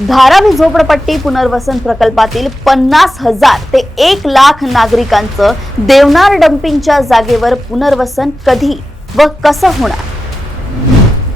धारावी झोपडपट्टी पुनर्वसन प्रकल्पातील पन्नास हजार ते एक लाख नागरिकांचं देवनार डम्पिंगच्या जागेवर पुनर्वसन कधी व कसं होणार?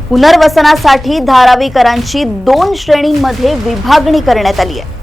पुनर्वसनासाठी धारावीकरांची दोन श्रेणींमध्ये विभागणी करण्यात आली आहे.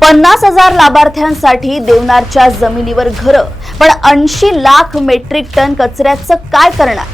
पन्नास हजार लाभार्थ्यांसाठी देवनारच्या जमिनीवर घरं पण ऐंशी लाख मेट्रिक टन कचऱ्याचं काय करणार?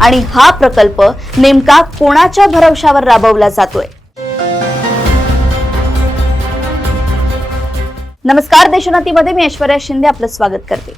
आणि हा प्रकल्प नेमका कोणाच्या भरवशावर राबवला जातोय? नमस्कार देशनातीमध्ये मी ऐश्वर्या शिंदे आपलं स्वागत करते.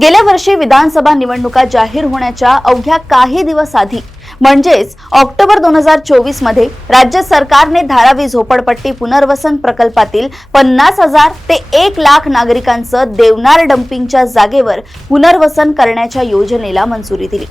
गेल्या वर्षी विधानसभा निवडणुका जाहीर होण्याच्या अवघ्या काही दिवस आधी म्हणजेच ऑक्टोबर दोन हजार चोवीसमध्ये राज्य सरकारने धारावी झोपडपट्टी पुनर्वसन प्रकल्पातील पन्नास हजार ते एक लाख नागरिकांचं देवनार डम्पिंगच्या जागेवर पुनर्वसन करण्याच्या योजनेला मंजुरी दिली.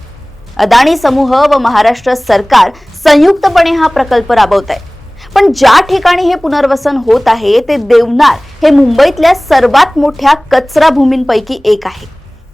अदाणी समूह व महाराष्ट्र सरकार संयुक्तपणे हा प्रकल्प राबवत आहे. पण ज्या ठिकाणी हे पुनर्वसन होत आहे ते देवनार हे मुंबईतल्या सर्वात मोठ्या कचरा भूमींपैकी एक आहे.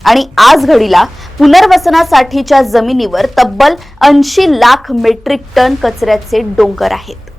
आणि आज घडीला पुनर्वसनासाठीच्या जमिनीवर तब्बल ऐंशी लाख मेट्रिक टन कचऱ्याचे डोंगर आहेत.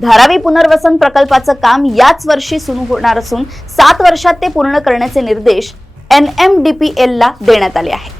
धारावी पुनर्वसन प्रकल्पाचं काम याच वर्षी सुरू होणार असून सात वर्षात ते पूर्ण करण्याचे निर्देश एन एम डी पी एलला देण्यात आले आहे.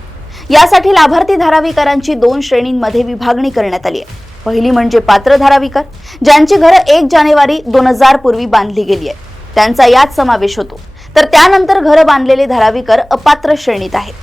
यासाठी लाभार्थी धारावीकरांची दोन श्रेणींमध्ये विभागणी करण्यात आली आहे. पहिली म्हणजे पात्र धारावीकर ज्यांची घरं एक जानेवारी दोन हजार पूर्वी बांधली गेली आहेत. त्यांचा यात समावेश होतो. तर त्यानंतर घरं बांधलेले धारावीकर अपात्र श्रेणीत आहेत.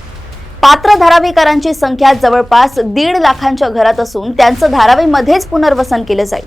पात्र धारावीकरांची संख्या जवळपास दीड लाखांच्या घरात असून त्यांचं धारावीमध्येच पुनर्वसन केलं जाईल.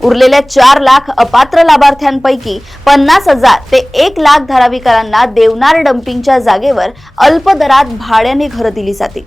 उरलेल्या चार लाख अपात्र लाभार्थ्यांपैकी पन्नास हजार ते एक लाख धारावीकरांना देवनार डम्पिंगच्या जागेवर अल्प दरात भाड्याने घरं दिली जातील.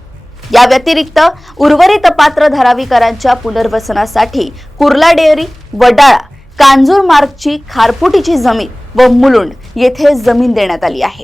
या व्यतिरिक्त उर्वरित अपात्र धारावीकरांच्या पुनर्वसनासाठी कुर्ला डेअरी वडाळा कांजूर मार्गची खारपुटीची जमीन व मुलुंड येथे जमीन देण्यात आली आहे.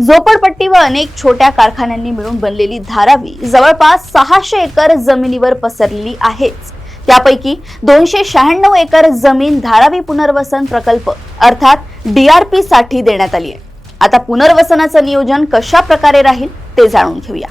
झोपडपट्टी व अनेक छोट्या कारखान्यांनी मिळून बनलेली धारावी जवळपास सहाशे एकर जमिनीवर पसरलेली आहेच. त्यापैकी दोनशे शहाण्णव एकर जमीन धारावी पुनर्वसन प्रकल्प अर्थात डीआरपी साठी देण्यात आली आहे. आता पुनर्वसनाचं नियोजन कशा प्रकारे राहील ते जाणून घेऊया.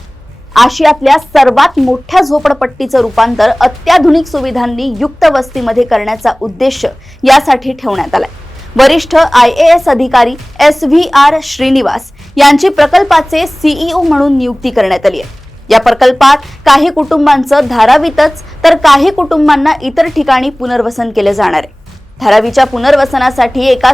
आशियातल्या सर्वात मोठ्या झोपडपट्टीचं रूपांतर अत्याधुनिक सुविधांनी युक्त वस्तीमध्ये करण्याचा उद्देश यासाठी ठेवण्यात आलाय. वरिष्ठ आय ए एस अधिकारी एस व्ही आर श्रीनिवास यांची प्रकल्पाचे सीईओ म्हणून नियुक्ती करण्यात आली आहे. या प्रकल्पात काही कुटुंबांचं धारावीतच तर काही कुटुंबांना इतर ठिकाणी पुनर्वसन केलं जाणार आहे. धारावीच्या पुनर्वसनासाठी एका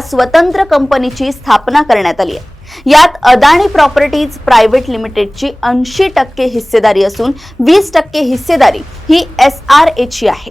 स्वतंत्र कंपनीची स्थापना करण्यात आली आहे. यात अदाणी प्रॉपर्टीज प्रायव्हेट लिमिटेडची ऐंशी टक्के हिस्सेदारी असून वीस टक्के हिस्सेदारी ही एस आर एची आहे.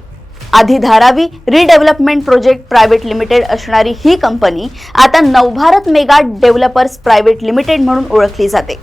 आधी Dharavi redevelopment project private limited असणारी ही कंपनी आता Navbharat mega developers private limited म्हणून ओळखली जाते.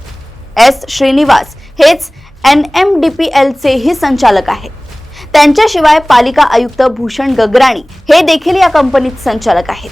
एस श्रीनिवास हेच एन एम डी पी एलचेही संचालक आहेत त्यांच्याशिवाय पालिका आयुक्त भूषण गगराणी हे देखील या कंपनीत संचालक आहेत.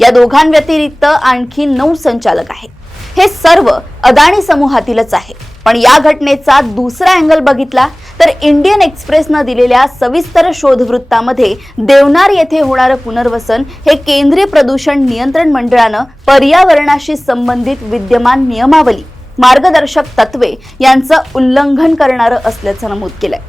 या दोघांव्यतिरिक्त आणखी नऊ संचालक आहेत. हे सर्व अदाणी समूहातीलच आहे. पण या घटनेचा दुसरा अँगल बघितला तर इंडियन एक्सप्रेसनं दिलेल्या सविस्तर शोधवृत्तामध्ये देवनार येथे होणारं पुनर्वसन हे केंद्रीय प्रदूषण नियंत्रण मंडळानं पर्यावरणाशी संबंधित विद्यमान नियमावली मार्गदर्शक तत्वे यांचं उल्लंघन करणारं असल्याचं नमूद केलंय.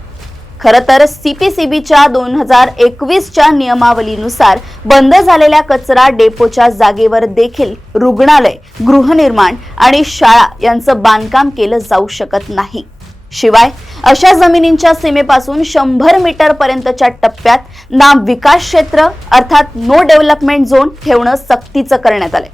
खरं तर सीपीसीबीच्या दोन हजार एकवीसच्या नियमावलीनुसार बंद झालेल्या कचरा डेपोच्या जागेवर देखील रुग्णालय गृहनिर्माण आणि शाळा यांचं बांधकाम केलं जाऊ शकत नाही. शिवाय अशा जमिनींच्या सीमेपासून शंभर मीटर पर्यंतच्या टप्प्यात ना विकास क्षेत्र अर्थात नो डेव्हलपमेंट झोन ठेवणं सक्तीचं करण्यात आलंय.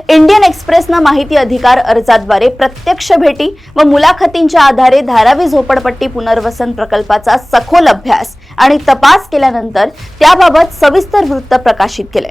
इंडियन एक्सप्रेसनं माहिती अधिकार अर्जाद्वारे प्रत्यक्ष भेटी व मुलाखतींच्या आधारे धारावी झोपडपट्टी पुनर्वसन प्रकल्पाचा सखोल अभ्यास आणि तपास केल्यानंतर त्याबाबत सविस्तर वृत्त प्रकाशित केले.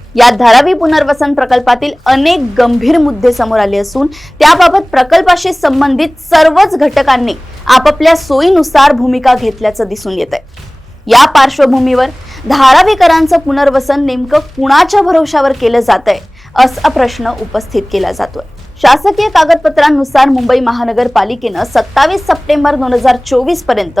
यात धारावी पुनर्वसन प्रकल्पातील अनेक गंभीर मुद्दे समोर आले असून त्याबाबत प्रकल्पाशी संबंधित सर्वच घटकांनी आपापल्या सोयीनुसार भूमिका घेतल्याचं दिसून येत आहे या पार्श्वभूमीवर धारावीकरांचं पुनर्वसन नेमकं कुणाच्या भरोशावर केलं जात आहे असा प्रश्न उपस्थित केला जातोय. शासकीय कागदपत्रांनुसार मुंबई महानगरपालिकेनं सत्तावीस सप्टेंबर दोन हजार चोवीसपर्यंत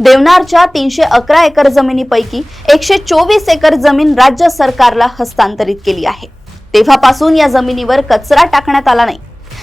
देवनारच्या तीनशे अकरा एकर जमिनीपैकी एकशे चोवीस एकर जमीन राज्य सरकारला हस्तांतरित केली आहे. तेव्हापासून या जमिनीवर कचरा टाकण्यात आला नाही.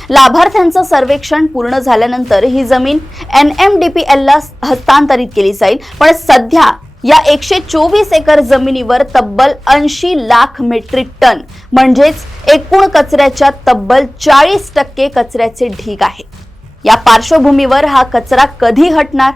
लाभार्थ्यांचं सर्वेक्षण पूर्ण झाल्यानंतर ही जमीन एन एम डी पी एलला हस्तांतरित केली जाईल पण सध्या या एकशे चोवीस एकर जमिनीवर तब्बल ऐंशी लाख मेट्रिक टन म्हणजेच एकूण कचऱ्याच्या तब्बल चाळीस टक्के कचऱ्याचे ढीग आहे. या पार्श्वभूमीवर हा कचरा कधी हटणार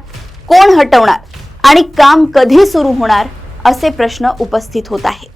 कोण हटवणार आणि काम कधी सुरू होणार असे प्रश्न उपस्थित होत आहे